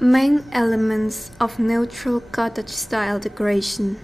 Main elements of neutral cottage style decoration.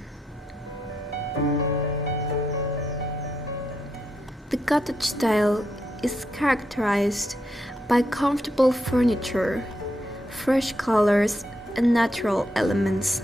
The cottage style is characterized by comfortable furniture, fresh colors, and natural elements.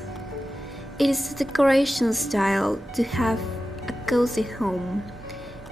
It is the decoration style to have a cozy home,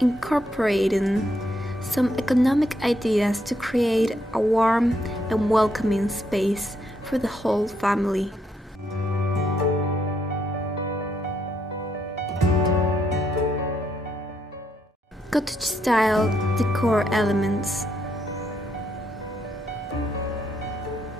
incorporating some economic ideas to create a warm and welcoming space for the whole family. Cottage style decor elements.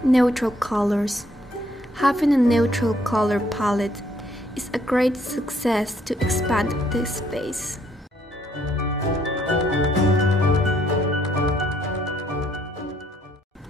Neutral colors. Having a neutral color palette is a great success to expand the space.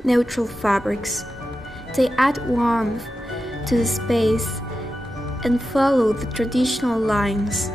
Neutral fabrics. They add warmth to the space and follow the traditional lines.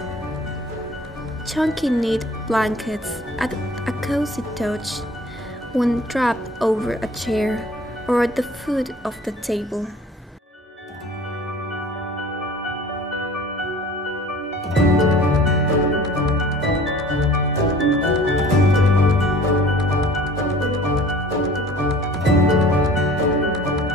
Chunky knit blankets add a cozy touch when draped over a chair or at the foot of the table.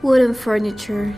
Wooden furniture.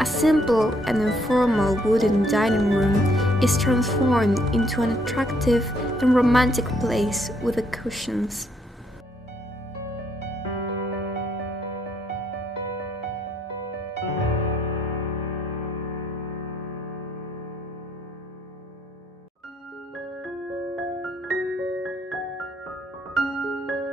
A simple and informal wooden dining room is transformed into an attractive and romantic place with the cushions.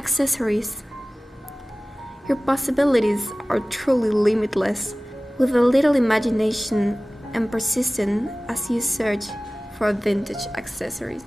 Accessories Your possibilities are truly limitless with a little imagination and persistence as you search for vintage accessories.